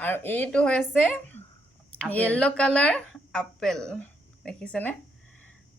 আৰু এইটো হৈছে য়েল্ল' কালাৰ আপেল দেখিছেনে?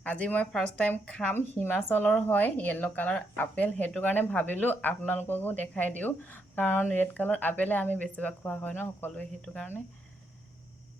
আজি মই ফাৰ্ষ্ট টাইম খাম হিমাচলৰ হয় য়েল্ল' কালাৰ আপেল সেইটো কাৰণে ভাবিলোঁ আপোনালোককো দেখাই দিওঁ কাৰণ ৰেড কালাৰ আপেলে আমি বেছিভাগ খোৱা হয় ন সকলোৱে সেইটো কাৰণে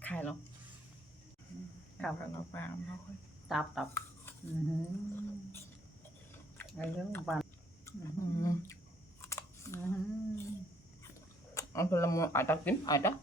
খাই লওঁ। পৰা আৰম্ভ কৰি তাপ তাপ এইফালে মোৰ আইতাক দিম আইতাক।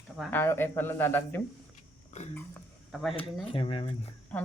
তাৰপৰা? আৰু এইফালে দাদাক দিম। তাৰপৰা সেইপিনে?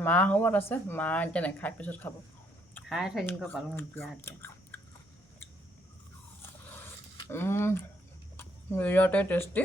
মা হ'বত আছে মা এতিয়া নাখায় পিছত খাব। খাই থৈ দিমগৈ পালোঁ এতিয়া এতিয়া। বিৰাটেই টেষ্টি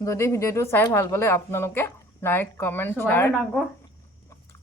যদি ভিডিঅ'টো চাই ভালো পালে আপোনালোকে লাইক কমেণ্ট শ্বেয়াৰ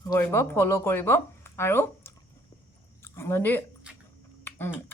কৰিব ফ'ল' কৰিব। আৰু যদি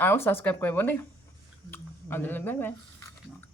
আৰু ছাবস্ক্ৰাইব কৰিব দেই। 好的，拜拜。拜